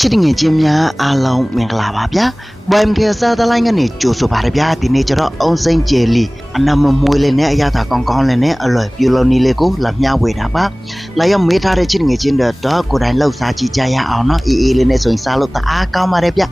ချစ်တငယ်ချင်းများအားလုံးမင်္ဂလာပါဗျာဘွမ်ကေဆာတလိုင်းကနေကြိုဆိုပါရဗျာဒီနေ့ကျတော့အုံစိမ့်ကျယ်လီအနမမွေးလေးနဲ့အရသာကောင်းကောင်းလေးနဲ့အလွယ်ပြူလုံးနီလေးကိုလက်မြဝေတာပါလာရောက်မေးထားတဲ့ချစ်တငယ်ချင်းတွေတော့ကိုယ်တိုင်လှုပ်ရှားကြည့်ကြရအောင်နော်အေးအေးလေးနဲ့ဆိုရင်စားလို့တအားကောင်းပါတယ်ဗျ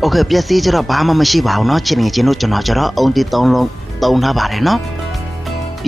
โอเคပျက်စီးကြတော့ဘာမှမရှိပါဘူးเนาะချစ်နေချင်းတို့ကျွန်တော်ကျတော့အုံတီ၃လုံးသုံးထားပါတယ်เนาะ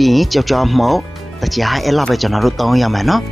ပြီးရင်ကြောက်ကြောက်မှုတကြားအဲ့လောက်ပဲကျွန်တော်တို့တောင်းရမယ်နော်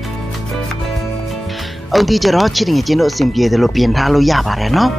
အုံတီကျတော့ချစ်ငယ်ချင်းတို့အဆင်ပြေတယ်လို့ပြင်ထားလို့ရပါတယ်နော်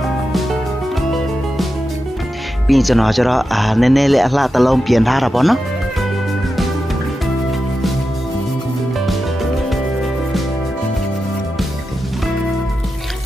ပြီးရင်ကျွန်တော်ကျတော့အာနည်းနည်းလေးအလှတစ်လုံးပြင်ထားတာပေါ့နော်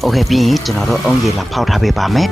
โอเคပြီးရင်ကျွန်တော်တို့အုံးရည်လာဖောက်ထားပေးပါမယ်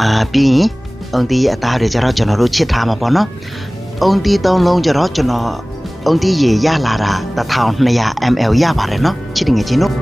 အာပြီးရင် အုံတီရဲ့အသားတွေကျတော့ကျွန်တော်တို့ချစ်ထားမှာပေါ့နော်။အုံတီသုံးလုံးကျတော့ကျွန်တော်အုံတီရေရလာတာ1200 ml ရပါတယ်နော်။ချစ်တယ်ငယ်ချင်းတို့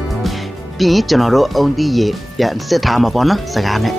။ပြီးရင်ကျွန်တော်တို့အုံတီရေပြန်စစ်ထားမှာပေါ့နော်စကားနဲ့။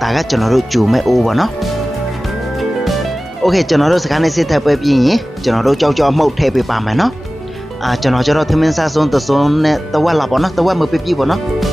ဒါကကျွန်တော်တို့ဂျူမဲ့အိုးပေါ့နော်။ Okay ကျွန်တော်တို့စကားနဲ့စစ်ထပ်ပဲပြီးရင်ကျွန်တော်တို့ကြောက်ကြောက်မှုတ်ထည့်ပေးပါမယ်နော်။အာကျွန်တော်ကျတော့သမင်းစားစုံသစုံနဲ့တဝက်လာပေါ့နော်။တဝက်မပြပြပေါ့နော်။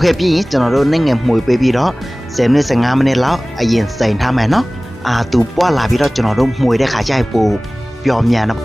Okay ပြီးရင်ကျွန်တော်တို့နိုင်ငယ်မှွေပေးပြီးတော့10မိနစ်15မိနစ်လောက်အရင်စိန်ထားမယ်နော်အာသူပွားလာပြီးတော့ကျွန်တော်တို့မှွေတဲ့ခါကျရင်ပိုပျော်မြန်တော့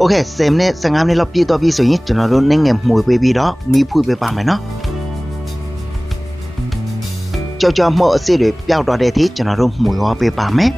Okay 10မိနစ်15မိနစ်လောက်ပြည့်တော့ပြီဆိုရင်ကျွန်တော်တို့နိုင်ငယ်မှွေပေးပြီးတော့မီးဖွေပေးပါမယ်နော်ကြောက်ကြောက်မှုအစ်စ်တွေပျောက်တော့တဲ့အထိကျွန်တော်တို့မှွေရောပေးပါမယ်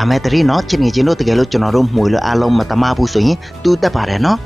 ဒါမဲ့တရီနော်ချစ်နေချင်းတို့တကယ်လို့ကျွန်တော်တို့မှွေလို့အားလုံးမတမဘူးဆိုရင်တူးတက်ပါတယ်နော်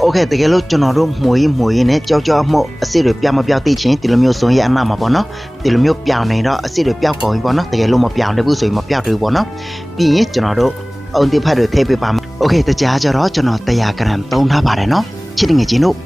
โอเคတကယ်လို့ကျွန်တော်တို့မှွေမှွေနဲ့ကြောက်ကြောက်မှုအစ်စ်တွေပြောင်းမပြောင်းသိချင်းဒီလိုမျိုးဆိုရင်အနာမှာပေါ့နော်ဒီလိုမျိုးပြောင်းနေတော့အစ်စ်တွေပြောက်ကုန်ပြီပေါ့နော်တကယ်လို့မပြောင်းနေဘူးဆိုရင်မပြောက်သေးဘူးပေါ့နော်ပြီးရင်ကျွန်တော်တို့အုံတိဖတ်တွေထည့်ပေးပါမယ်โอเคတကြားကြတော့ကျွန်တော်100ဂရမ်သုံးထားပါတယ်နော်ချစ်နေငယ်ချင်းတို့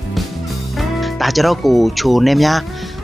ဒါကြတော့ကိုချိုနဲ့များ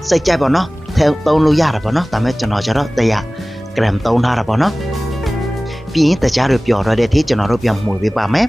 စိတ်ကြိုက်ပေါ့နော် ထဲသုံးလို့ရတာပေါ့နော်ဒါပေမဲ့ကျွန်တော်ကြတော့100ဂရမ်သုံးထားတာပေါ့နော်ပြီးရင်တကြားတွေပျော်တော့တဲ့အထိကျွန်တော်တို့ပြန်မှွေပေးပါမယ်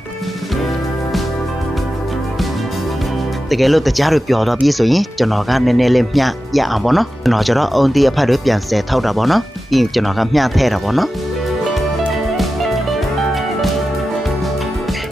တကယ်လို့တကြားတွေပျော်တော့ပြီဆိုရင်ကျွန်တော်ကနည်းနည်းလေးမျှရအောင်ပေါ့နော်ကျွန်တော်ကျတော့အုံတီအဖက်တွေပြန်ဆယ်ထောက်တာပေါ့နော်ပြီးရင်ကျွန်တော်ကမျှထဲတာပေါ့နော်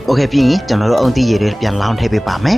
โอเคပြီးရင်ကျွန်တော်တို့အုံတီရေတွေပြန်လောင်းထည့်ပေးပါမယ်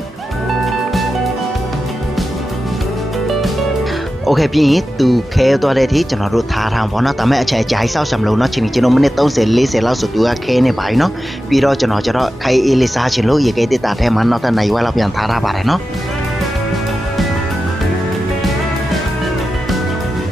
โอเคပြီးရင်သူခဲသွားတဲ့အထိကျွန်တော်တို့ထားထားပါတော့ဒါပေမဲ့အချိန်အကြာကြီးစောက်ဆံမလို့เนาะချိန်ကျွန်တော်မိနစ်30 40လောက်ဆိုသူကခဲနေပါပြီเนาะပြီးတော့ကျွန်တော်ကျတော့ခိုင်အေးလေးစားချင်လို့ရေခဲတစ်တာထဲမှာနောက်ထပ်နိုင်ဝက်လောက်ပြန်ထားထားပါတယ်เนาะ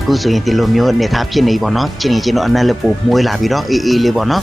အခုဆိုရင်ဒီလိုမျိုးနေသားဖြစ်နေပြီပေါ့เนาะချိန်ချင်းတို့အနက်လေးပိုမွေးလာပြီးတော့အေးအေးလေးပေါ့เนาะ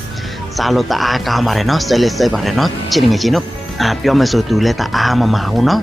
စားလို့တအားကောင်းပါတယ်เนาะစိတ်လေးစိတ်ပါတယ်เนาะချိန်ချင်းတို့အာပြောမယ်ဆိုသူလည်းတအားမမဘူးเนาะ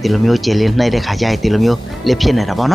ဒီလိုမျိုးကျေလေးနှိုက်တဲ့ခါကျရင်ဒီလိုမျိုးလေးဖြစ်နေတာပေါ့เ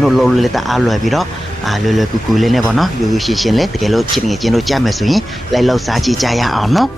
နှုတ်လုံးလေးတအားလွယ်ပြီးတော့အာလွယ်လွယ်ကူကူလေးနဲ့ပေါ့နော်ရိုးရိုးရှင်းရှင်းလေးတကယ်လို့ချစ်ငယ်ချင်းတို့ကြမယ်ဆိုရင်လိုက်လောက်စားကြည့်ကြရအောင်နော်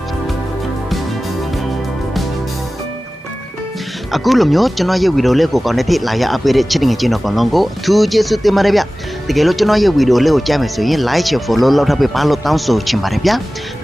အခုလိုမျိုးကျွန်တော်ရဲ့ဗီဒီယိုလေးကိုကောင်းတဲ့ထိလာရအပေးတဲ့ချစ်တဲ့ငယ်ချင်းတော်ကောင်လုံးကိုအထူးကျေးဇူးတင်ပါတယ်ဗျတကယ်လို့ကျွန်တော်ရဲ့ဗီဒီယိုလေးကိုကြိုက်မယ်ဆိုရင် like share follow လောက်ထပ်ပေးပါလို့တောင်းဆိုချင်ပါတယ်ဗျ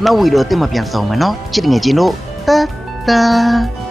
နောက်ဗီဒီယိုတင်မပြန်ဆောင်မယ်နော်ချစ်တဲ့ငယ်ချင်းတို့တတ်တာ